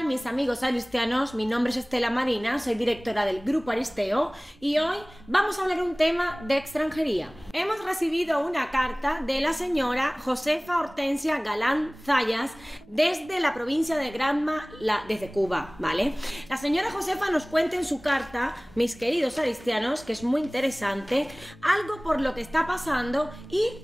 mis amigos aristianos? Mi nombre es Estela Marina, soy directora del Grupo Aristeo y hoy vamos a hablar un tema de extranjería. Hemos recibido una carta de la señora Josefa Hortensia Galán Zayas desde la provincia de Granma, desde Cuba, ¿vale? La señora Josefa nos cuenta en su carta, mis queridos aristianos, que es muy interesante, algo por lo que está pasando y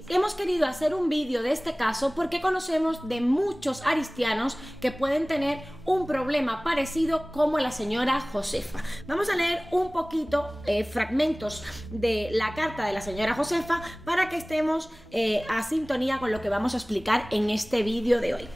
hemos querido hacer un vídeo de este caso porque conocemos de muchos aristianos que pueden tener un problema parecido como la señora Josefa. Vamos a leer un poquito eh, fragmentos de la carta de la señora Josefa para que estemos eh, a sintonía con lo que vamos a explicar en este vídeo de hoy.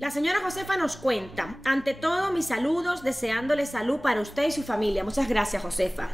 La señora Josefa nos cuenta, ante todo mis saludos, deseándole salud para usted y su familia. Muchas gracias, Josefa.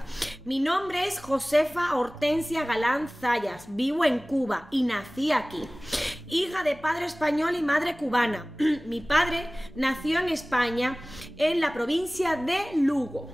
Mi nombre es Josefa Hortensia Galán Zayas, vivo en Cuba y nací aquí. Hija de padre español y madre cubana. Mi padre nació en España, en la provincia de Lugo.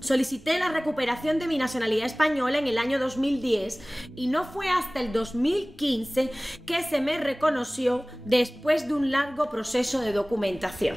Solicité la recuperación de mi nacionalidad española en el año 2010 y no fue hasta el 2015 que se me reconoció después de un largo proceso de documentación.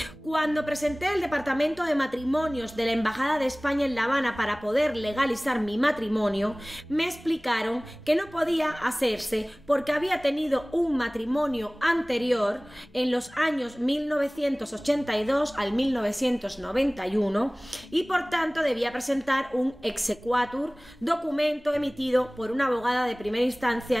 Cuando presenté al Departamento de Matrimonios de la Embajada de España en La Habana para poder legalizar mi matrimonio, me explicaron que no podía hacerse porque había tenido un matrimonio anterior en los años 1982 al 1991 y por tanto debía presentar un exequatur, documento emitido por una abogada de primera instancia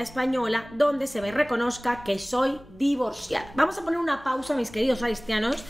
española donde se me reconozca que soy divorciada. Vamos a poner una pausa, mis queridos cristianos,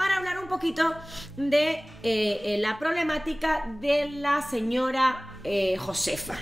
para hablar un poquito de eh, eh, la problemática de la señora eh, Josefa.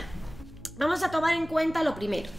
Vamos a tomar en cuenta lo primero.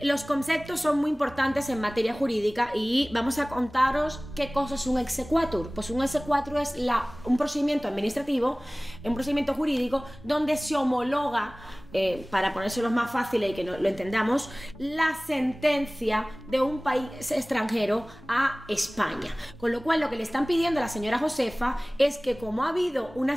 Los conceptos son muy importantes en materia jurídica y vamos a contaros qué cosa es un exequatur. Pues un exequatur es un procedimiento administrativo, un procedimiento jurídico donde se homologa eh, para ponérselos más fáciles y que lo entendamos, la sentencia de un país extranjero a España. Con lo cual lo que le están pidiendo a la señora Josefa es que como ha habido una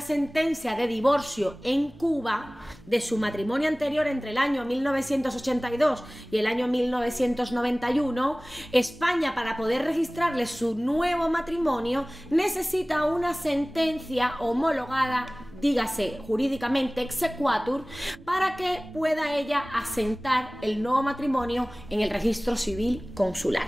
sentencia de divorcio en Cuba de su matrimonio anterior entre el año 1982 y el año 1991, España para poder registrarle su nuevo matrimonio necesita una sentencia homologada dígase jurídicamente exequatur, para que pueda ella asentar el nuevo matrimonio en el registro civil consular.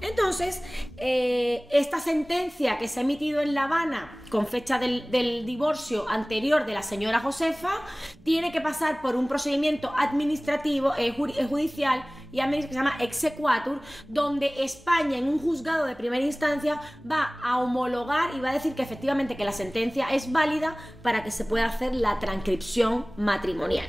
Entonces, eh, esta sentencia que se ha emitido en La Habana con fecha del, divorcio anterior de la señora Josefa, tiene que pasar por un procedimiento administrativo, eh, eh, judicial, y que se llama exequatur, donde España en un juzgado de primera instancia va a homologar y va a decir que efectivamente que la sentencia es válida para que se pueda hacer la transcripción matrimonial,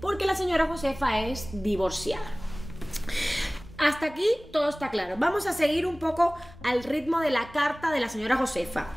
porque la señora Josefa es divorciada. Hasta aquí todo está claro. Vamos a seguir un poco al ritmo de la carta de la señora Josefa.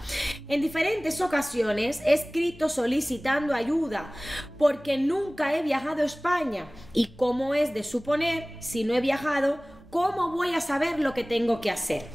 En diferentes ocasiones he escrito solicitando ayuda porque nunca he viajado a España y como es de suponer, si no he viajado, ¿cómo voy a saber lo que tengo que hacer?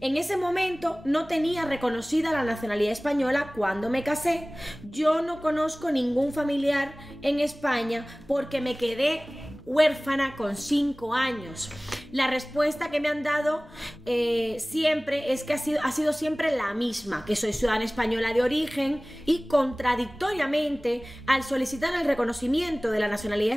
En ese momento no tenía reconocida la nacionalidad española cuando me casé. Yo no conozco ningún familiar en España porque me quedé huérfana con cinco años. La respuesta que me han dado eh, siempre es que ha sido, ha sido siempre la misma, que soy ciudadana española de origen y contradictoriamente al solicitar el reconocimiento de la nacionalidad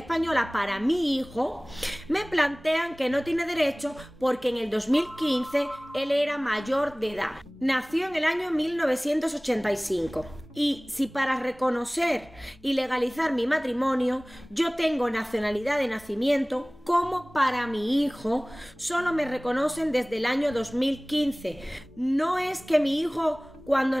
española para mi hijo, me plantean que no tiene derecho porque en el 2015 él era mayor de edad. Nació en el año 1985. Y si para reconocer y legalizar mi matrimonio yo tengo nacionalidad de nacimiento, como para mi hijo, solo me reconocen desde el año 2015. No es que mi hijo cuando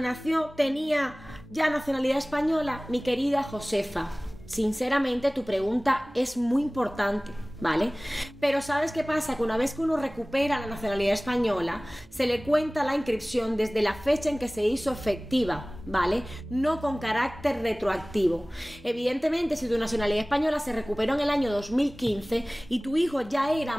nació tenía ya nacionalidad española, mi querida Josefa. Sinceramente tu pregunta es muy importante. ¿Vale? Pero ¿sabes qué pasa? Que una vez que uno recupera la nacionalidad española, se le cuenta la inscripción desde la fecha en que se hizo efectiva, ¿vale? No con carácter retroactivo. Evidentemente, si tu nacionalidad española se recuperó en el año 2015 y tu hijo ya era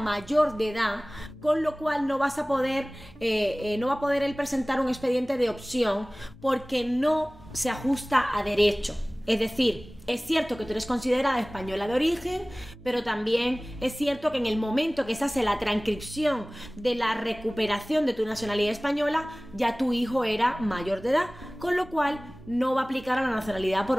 mayor de edad, con lo cual no vas a poder, eh, eh, no va a poder él presentar un expediente de opción porque no se ajusta a derecho. Es decir, es cierto que tú eres considerada española de origen, pero también es cierto que en el momento que se hace la transcripción de la recuperación de tu nacionalidad española, ya tu hijo era mayor de edad, con lo cual no va a aplicar a la nacionalidad por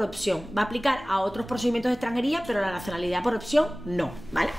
opción. Va a aplicar a otros procedimientos de extranjería, pero a la nacionalidad por opción no, ¿vale?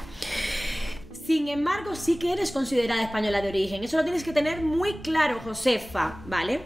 Sin embargo, sí que eres considerada española de origen. Eso lo tienes que tener muy claro, Josefa, ¿vale?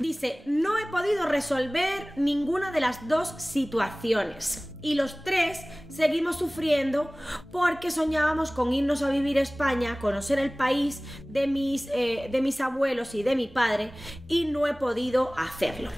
Dice, no he podido resolver ninguna de las dos situaciones. Y los tres seguimos sufriendo porque soñábamos con irnos a vivir a España, conocer el país de mis, eh, de mis abuelos y de mi padre y no he podido hacerlo.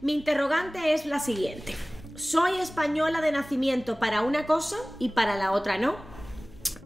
Mi interrogante es la siguiente. ¿Soy española de nacimiento para una cosa y para la otra no?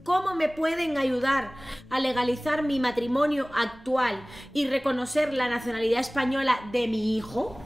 ¿Cómo me pueden ayudar a legalizar mi matrimonio actual y reconocer la nacionalidad española de mi hijo?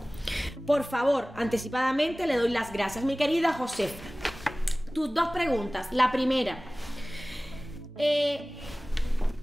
Por favor, anticipadamente le doy las gracias, mi querida Josefa. Tus dos preguntas. La primera, eh,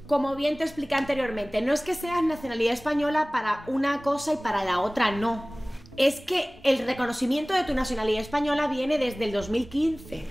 como bien te expliqué anteriormente, no es que seas nacionalidad española para una cosa y para la otra no. Es que el reconocimiento de tu nacionalidad española viene desde el 2015.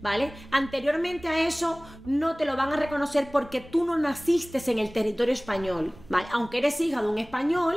¿Vale? Anteriormente a eso no te lo van a reconocer porque tú no naciste en el territorio español, ¿vale? Aunque eres hija de un español,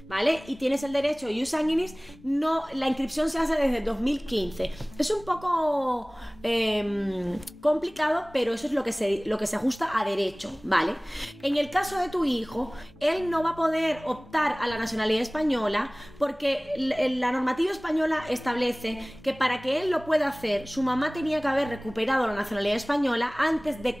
¿vale? Y tienes el derecho de sanguinis, no, la inscripción se hace desde 2015. Es un poco em, complicado, pero eso es lo que, se, lo que se ajusta a derecho, ¿vale? En el caso de tu hijo, él no va a poder optar a la nacionalidad española porque la normativa española establece que para que él lo pueda hacer, su mamá tenía que recuperado la nacionalidad española antes de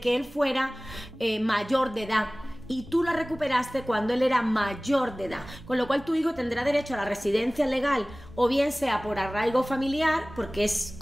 que él fuera eh, mayor de edad y tú la recuperaste cuando él era mayor de edad, con lo cual tu hijo tendrá derecho a la residencia legal o bien sea por arraigo familiar, porque es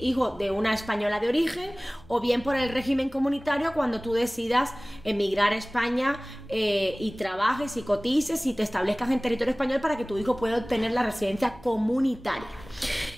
hijo de una española de origen, o bien por el régimen comunitario cuando tú decidas emigrar a España eh, y trabajes y cotices y te establezcas en territorio español para que tu hijo pueda obtener la residencia comunitaria.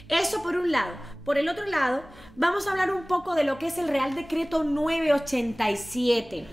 Eso por un lado. Por el otro lado, vamos a hablar un poco de lo que es el Real Decreto 987.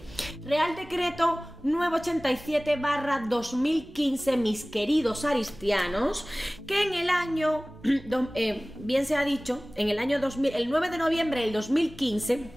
Real Decreto 987 barra 2015, mis queridos aristianos, que en el año, eh, bien se ha dicho, en el año 2000, el 9 de noviembre del 2015,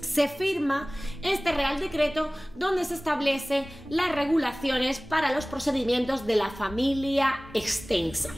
se firma este Real Decreto donde se establece las regulaciones para los procedimientos de la familia extensa.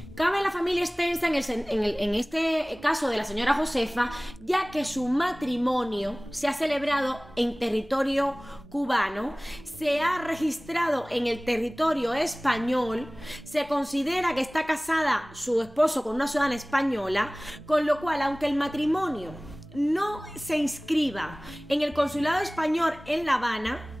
Cabe la familia extensa en, este caso de la señora Josefa, ya que su matrimonio se ha celebrado en territorio cubano, se ha registrado en el territorio español, se considera que está casada su esposo con una ciudadana española, con lo cual, aunque el matrimonio no se inscriba en el consulado español en La Habana,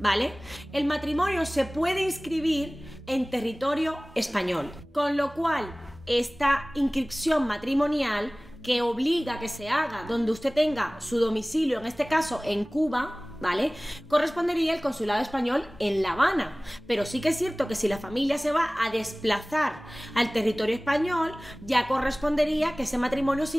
¿vale? El matrimonio se puede inscribir en territorio español, con lo cual esta inscripción matrimonial que obliga a que se haga donde usted tenga su domicilio, en este caso en Cuba, ¿vale? Correspondería el consulado español en La Habana. Pero sí que es cierto que si la familia se va a desplazar al territorio español, ya correspondería que ese matrimonio se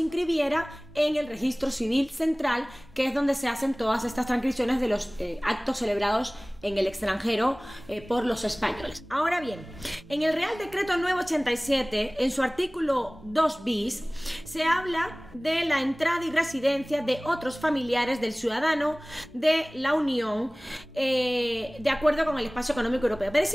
inscribiera en el registro civil central, que es donde se hacen todas estas transcripciones de los eh, actos celebrados en el extranjero eh, por los españoles. Ahora bien, en el Real Decreto 987, en su artículo 2 bis, se habla de la entrada y residencia de otros familiares del ciudadano de la Unión eh, de acuerdo con el espacio económico europeo. Pero es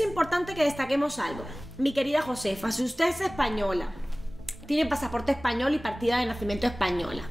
importante que destaquemos algo. Mi querida Josefa, si usted es española, tiene pasaporte español y partida de nacimiento española,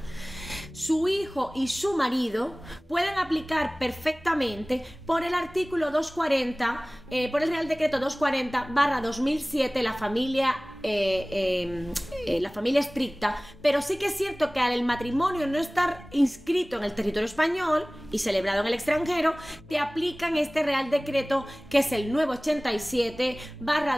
su hijo y su marido pueden aplicar perfectamente por el artículo 240, eh, por el Real Decreto 240 barra 2007, la familia eh, em, eh, la familia estricta, pero sí que es cierto que al el matrimonio no estar inscrito en el territorio español y celebrado en el extranjero, te aplican este Real Decreto que es el 987 barra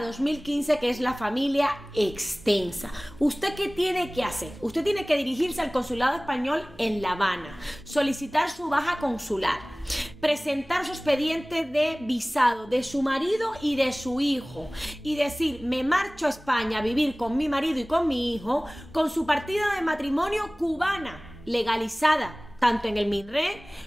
2015, que es la familia extensa. ¿Usted qué tiene que hacer? Usted tiene que dirigirse al consulado español en La Habana, solicitar su baja consular presentar su expediente de visado de su marido y de su hijo y decir, me marcho a España a vivir con mi marido y con mi hijo con su partida de matrimonio cubana legalizada tanto en el MINRE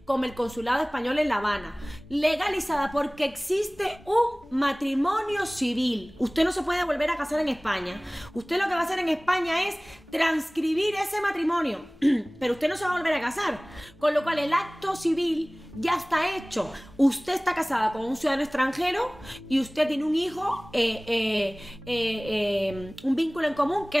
como el Consulado Español en La Habana. Legalizada porque existe un matrimonio civil. Usted no se puede volver a casar en España. Usted lo que va a hacer en España es transcribir ese matrimonio, pero usted no se va a volver a casar. Con lo cual el acto civil ya está hecho. Usted está casada con un ciudadano extranjero y usted tiene un hijo, eh, eh, eh, un vínculo en común que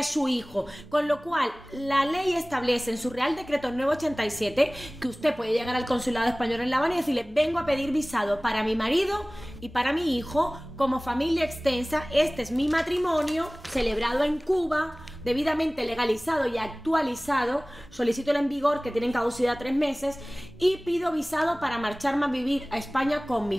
es su hijo. Con lo cual, la ley establece en su Real Decreto 987 que usted puede llegar al consulado español en La Habana y decirle, vengo a pedir visado para mi marido y para mi hijo como familia extensa. Este es mi matrimonio celebrado en Cuba debidamente legalizado y actualizado, solicito el en vigor que tienen caducidad tres meses y pido visado para marcharme a vivir a España con mi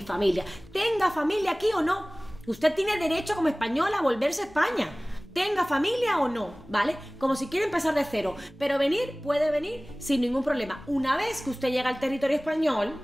familia. Tenga familia aquí o no, usted tiene derecho como española a volverse a España tenga familia o no, ¿vale? Como si quiere empezar de cero. Pero venir, puede venir sin ningún problema. Una vez que usted llega al territorio español,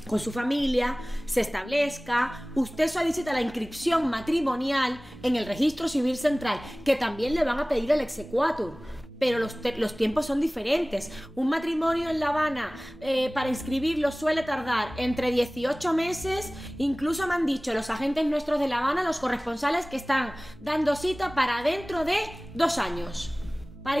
con su familia, se establezca, usted solicita la inscripción matrimonial en el registro civil central, que también le van a pedir el exequatur. Pero los, los tiempos son diferentes. Un matrimonio en La Habana eh, para inscribirlo suele tardar entre 18 meses, incluso me han dicho los agentes nuestros de La Habana, los corresponsales, que están dando cita para dentro de dos años. Para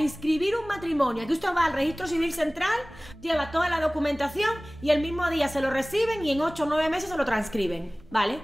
inscribir un matrimonio, aquí usted va al registro civil central, lleva toda la documentación y el mismo día se lo reciben y en 8 o 9 meses se lo transcriben, ¿vale?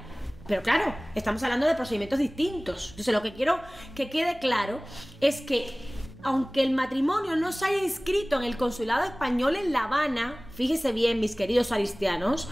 Pero claro, estamos hablando de procedimientos distintos. Entonces lo que quiero que quede claro es que aunque el matrimonio no se haya inscrito en el consulado español en La Habana, fíjese bien mis queridos aristianos,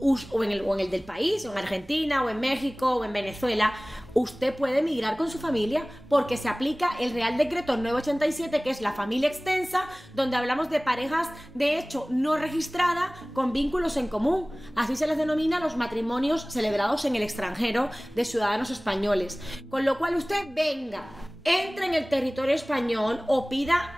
o en, el, o en el del país, o en Argentina, o en México, o en Venezuela, usted puede emigrar con su familia porque se aplica el Real Decreto 987, que es la familia extensa, donde hablamos de parejas de hecho no registrada con vínculos en común. Así se les denomina los matrimonios celebrados en el extranjero de ciudadanos españoles. Con lo cual usted venga, entre en el territorio español o pida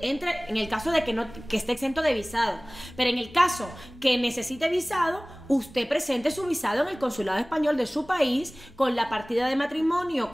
entre en el caso de que no que esté exento de visado, pero en el caso que necesite visado, usted presente su visado en el consulado español de su país con la partida de matrimonio,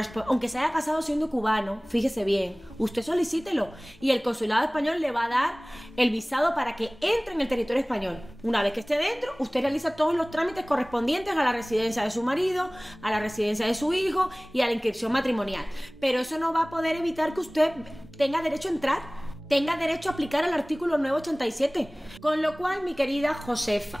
aunque se haya casado siendo cubano, fíjese bien, usted solicítelo y el consulado español le va a dar el visado para que entre en el territorio español. Una vez que esté dentro, usted realiza todos los trámites correspondientes a la residencia de su marido, a la residencia de su hijo y a la inscripción matrimonial. Pero eso no va a poder evitar que usted tenga derecho a entrar tenga derecho a aplicar el artículo 987. Con lo cual, mi querida Josefa,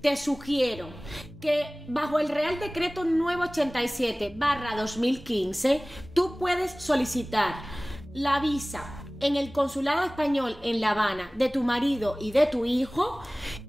te sugiero que bajo el Real Decreto 987 barra 2015, tú puedes solicitar la visa en el Consulado Español en La Habana de tu marido y de tu hijo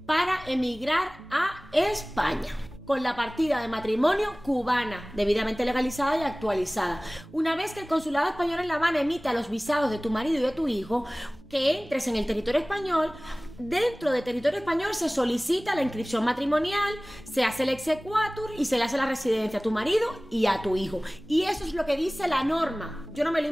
para emigrar a España con la partida de matrimonio cubana, debidamente legalizada y actualizada. Una vez que el Consulado Español en La Habana emita los visados de tu marido y de tu hijo, que entres en el territorio español, dentro del territorio español se solicita la inscripción matrimonial, se hace el exequatur y se le hace la residencia a tu marido y a tu hijo. Y eso es lo que dice la norma. Yo no me lo he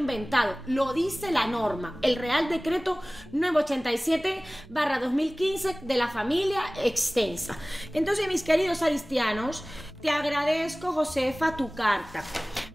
inventado, lo dice la norma. El Real Decreto 987-2015 de la familia extensa. Entonces, mis queridos aristianos, te agradezco, Josefa, tu carta.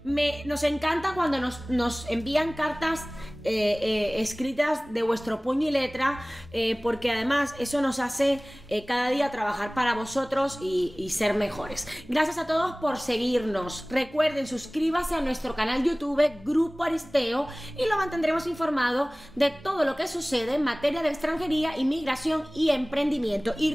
Me, nos encanta cuando nos, nos envían cartas eh, eh, escritas de vuestro puño y letra, eh, porque además eso nos hace cada día trabajar para vosotros y, ser mejores. Gracias a todos por seguirnos. Recuerden, suscríbase a nuestro canal YouTube Grupo Aristeo y lo mantendremos informado de todo lo que sucede en materia de extranjería, inmigración y emprendimiento. Y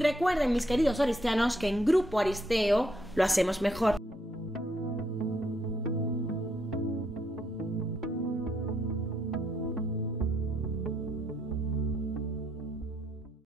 recuerden, mis queridos aristianos, que en Grupo Aristeo lo hacemos mejor.